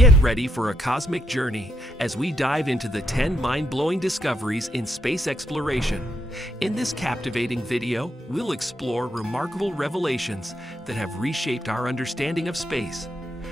Get ready for a cosmic journey as we dive into the 10 mind-blowing discoveries in space exploration. In this captivating video, we'll explore remarkable revelations that have reshaped our understanding of space.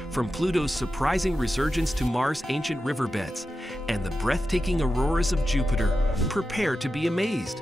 From Pluto's surprising resurgence to Mars' ancient riverbeds and the breathtaking auroras of Jupiter, prepare to be amazed.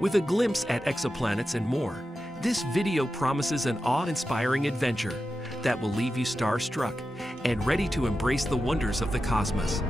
With a glimpse at exoplanets and more, this video promises an awe-inspiring adventure that will leave you starstruck and ready to embrace the wonders of the cosmos.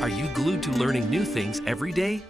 Are you glued to learning new things every day?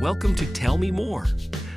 Welcome to Tell Me More,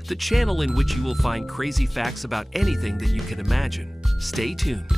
the channel in which you will find crazy facts about anything that you can imagine. Stay tuned.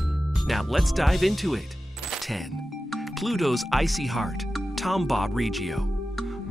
Now let's dive into it. 10. Pluto's Icy Heart, Tombaugh Regio.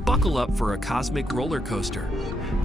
Buckle up for a cosmic roller coaster.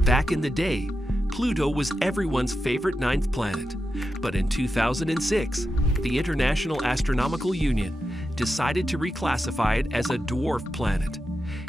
Back in the day, Pluto was everyone's favorite ninth planet. But in 2006, the International Astronomical Union decided to reclassify it as a dwarf planet.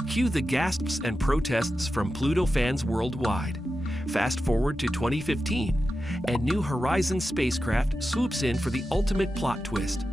Cue the gasps and protests from Pluto fans worldwide. Fast forward to 2015, and New Horizons spacecraft swoops in for the ultimate plot twist.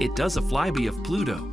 It does a flyby of Pluto,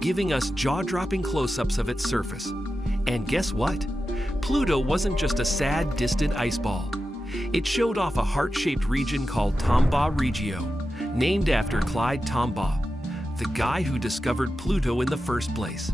giving us jaw-dropping close-ups of its surface. And guess what? Pluto wasn't just a sad, distant ice ball. It showed off a heart-shaped region called Tombaugh Regio, named after Clyde Tombaugh, the guy who discovered Pluto in the first place.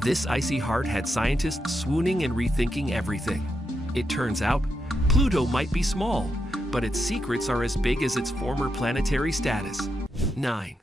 This icy heart had scientists swooning and rethinking everything. It turns out, Pluto might be small, but its secrets are as big as its former planetary status. 9.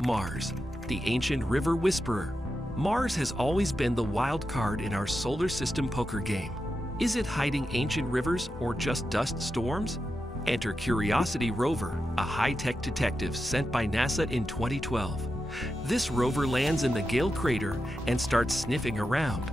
Mars, the ancient river whisperer. Mars has always been the wild card in our solar system poker game. Is it hiding ancient rivers or just dust storms? Enter Curiosity rover, a high-tech detective sent by NASA in 2012. This rover lands in the Gale crater and starts sniffing around.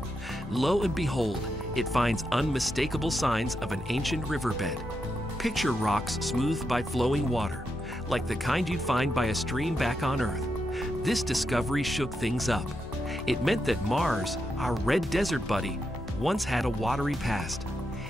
Lo and behold, it finds unmistakable signs of an ancient riverbed. Picture rocks smoothed by flowing water, like the kind you'd find by a stream back on Earth. This discovery shook things up. It meant that Mars, our red desert buddy, once had a watery past.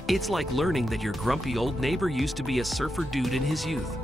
It's like learning that your grumpy old neighbor used to be a surfer dude in his youth.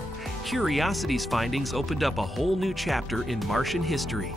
Curiosity's findings opened up a whole new chapter in Martian history.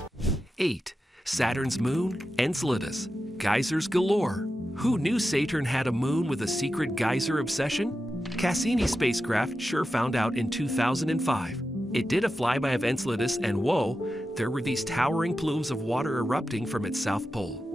8. Saturn's moon, Enceladus. Geysers galore. Who knew Saturn had a moon with a secret geyser obsession? Cassini spacecraft sure found out in 2005. It did a flyby of Enceladus and whoa, there were these towering plumes of water erupting from its south pole.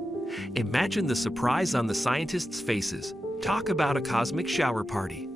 Imagine the surprise on the scientists' faces. Talk about a cosmic shower party.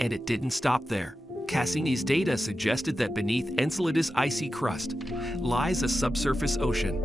And it didn't stop there. Cassini's data suggested that beneath Enceladus' icy crust lies a subsurface ocean.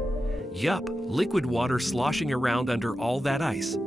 Yup, liquid water sloshing around under all that ice.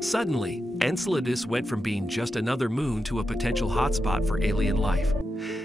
Suddenly, Enceladus went from being just another moon to a potential hotspot for alien life.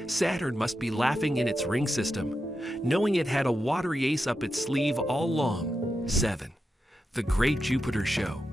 Saturn must be laughing in its ring system, knowing it had a watery ace up its sleeve all along. 7. The Great Jupiter Show.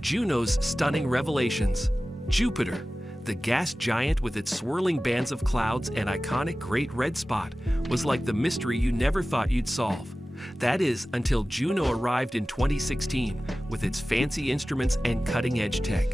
Juno's stunning revelations. Jupiter, the gas giant with its swirling bands of clouds and iconic Great Red Spot, was like the mystery you never thought you'd solve. That is, until Juno arrived in 2016 with its fancy instruments and cutting-edge tech.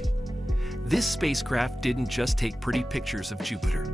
This spacecraft didn't just take pretty pictures of Jupiter.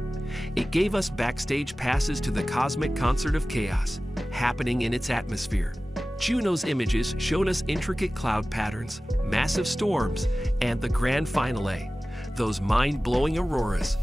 It gave us backstage passes to the cosmic concert of chaos happening in its atmosphere. Juno's images showed us intricate cloud patterns, massive storms, and the grand finale, those mind-blowing auroras.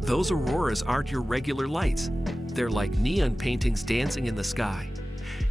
Those auroras aren't your regular lights. They're like neon paintings dancing in the sky.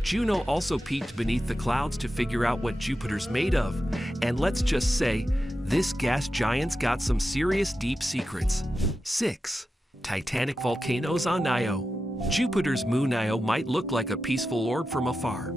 Juno also peeked beneath the clouds to figure out what Jupiter's made of. And let's just say, this gas giant's got some serious deep secrets. 6. Titanic volcanoes on Io. Jupiter's moon Io might look like a peaceful orb from afar,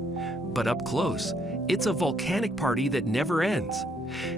but up close, it's a volcanic party that never ends.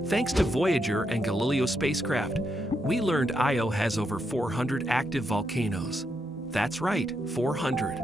Thanks to Voyager and Galileo spacecraft, we learned Io has over 400 active volcanoes. That's right, 400.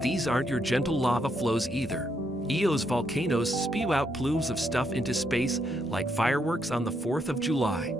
These aren't your gentle lava flows either. Io's volcanoes spew out plumes of stuff into space like fireworks on the 4th of July.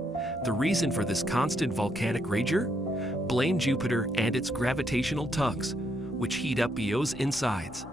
The reason for this constant volcanic rager? Blame Jupiter and its gravitational tugs, which heat up Io's insides.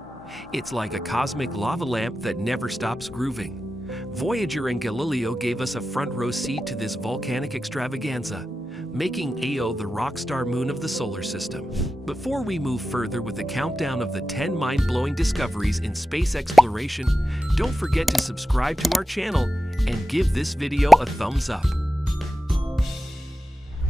It's like a cosmic lava lamp that never stops grooving. Voyager and Galileo gave us a front row seat to this volcanic extravaganza, making Io the rock star moon of the solar system. Before we move further with the countdown of the 10 mind-blowing discoveries in space exploration, don't forget to subscribe to our channel and give this video a thumbs up.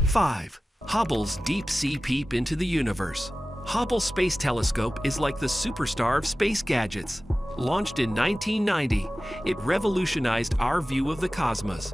5. Hubble's Deep Sea Peep into the Universe Hubble Space Telescope is like the superstar of space gadgets. Launched in 1990, it revolutionized our view of the cosmos.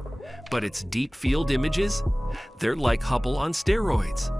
But its deep field images? They're like Hubble on steroids.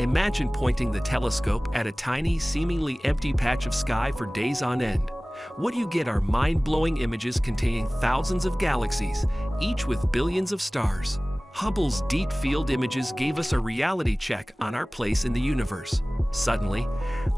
Imagine pointing the telescope at a tiny, seemingly empty patch of sky for days on end. What you get are mind-blowing images containing thousands of galaxies, each with billions of stars. Hubble's deep field images gave us a reality check on our place in the universe. Suddenly,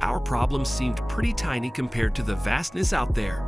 our problems seemed pretty tiny compared to the vastness out there.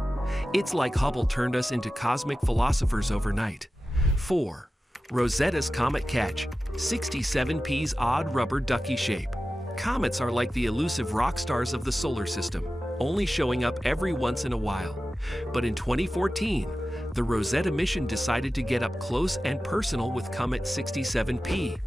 It's like Hubble turned us into cosmic philosophers overnight. 4. Rosetta's Comet Catch 67P's odd rubber ducky shape. Comets are like the elusive rock stars of the solar system, only showing up every once in a while. But in 2014, the Rosetta mission decided to get up close and personal with Comet 67P,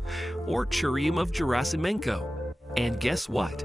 or Churyumov-Gerasimenko. And guess what?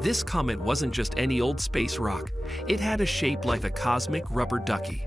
This comet wasn't just any old space rock. It had a shape like a cosmic rubber ducky.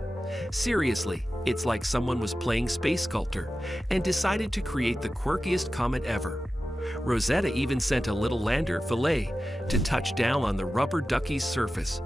Seriously, it's like someone was playing space sculptor and decided to create the quirkiest comet ever. Rosetta even sent a little lander, Philae, to touch down on the rubber ducky's surface.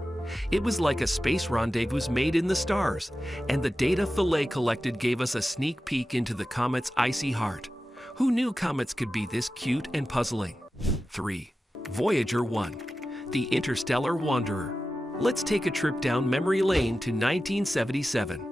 It was like a space rendezvous made in the stars, and the data Philae collected gave us a sneak peek into the comet's icy heart. Who knew comets could be this cute and puzzling? 3. Voyager 1 The Interstellar Wanderer Let's take a trip down memory lane to 1977.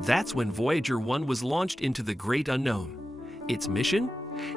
That's when Voyager 1 was launched into the great unknown. Its mission?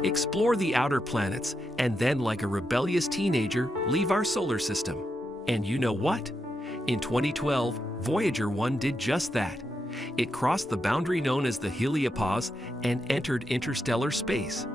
Explore the outer planets and then, like a rebellious teenager, leave our solar system. And you know what? In 2012, Voyager 1 did just that. It crossed the boundary known as the heliopause and entered interstellar space.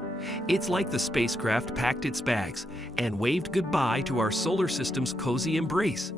It's like the spacecraft packed its bags and waved goodbye to our solar system's cozy embrace.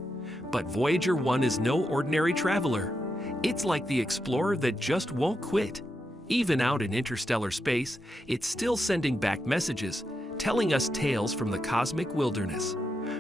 But Voyager 1 is no ordinary traveler. It's like the explorer that just won't quit. Even out in interstellar space, it's still sending back messages, telling us tales from the cosmic wilderness.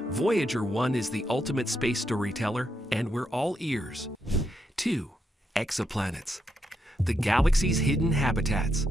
Voyager 1 is the ultimate space storyteller, and we're all ears. 2. Exoplanets The galaxy's hidden habitats.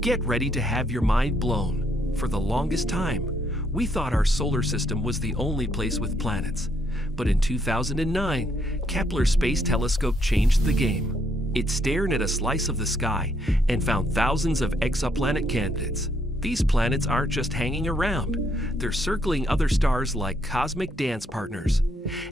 Get ready to have your mind blown. For the longest time, we thought our solar system was the only place with planets. But in 2009, Kepler Space Telescope changed the game. It stared at a slice of the sky and found thousands of exoplanet candidates. These planets aren't just hanging around, they're circling other stars like cosmic dance partners.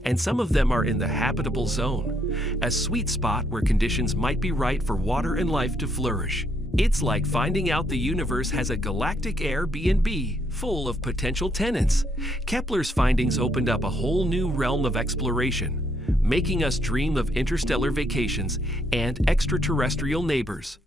And some of them are in the habitable zone, a sweet spot where conditions might be right for water and life to flourish. It's like finding out the universe has a galactic Airbnb full of potential tenants. Kepler's findings opened up a whole new realm of exploration, making us dream of interstellar vacations and extraterrestrial neighbors.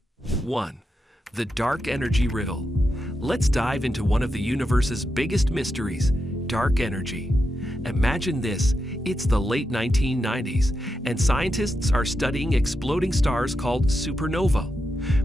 1. The Dark Energy Riddle. Let's dive into one of the universe's biggest mysteries, dark energy. Imagine this, it's the late 1990s, and scientists are studying exploding stars called supernova.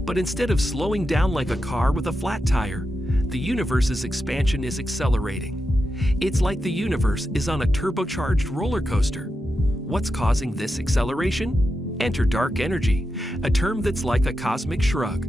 But instead of slowing down like a car with a flat tire, the universe's expansion is accelerating. It's like the universe is on a turbocharged roller coaster. What's causing this acceleration? Enter dark energy, a term that's like a cosmic shrug.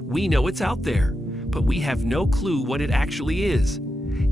We know it's out there, but we have no clue what it actually is.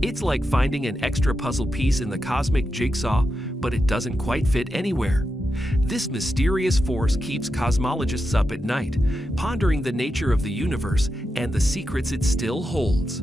It's like finding an extra puzzle piece in the cosmic jigsaw, but it doesn't quite fit anywhere. This mysterious force keeps cosmologists up at night, pondering the nature of the universe and the secrets it still holds.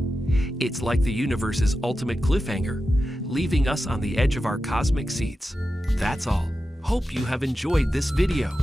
It's like the universe's ultimate cliffhanger, leaving us on the edge of our cosmic seats. That's all. Hope you have enjoyed this video.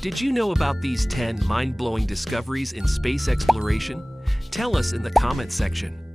Did you know about these 10 mind-blowing discoveries in space exploration? Tell us in the comments section.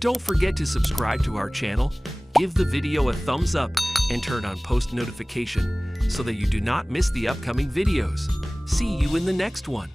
Don't forget to subscribe to our channel, give the video a thumbs up, and turn on post notification so that you do not miss the upcoming videos. See you in the next one.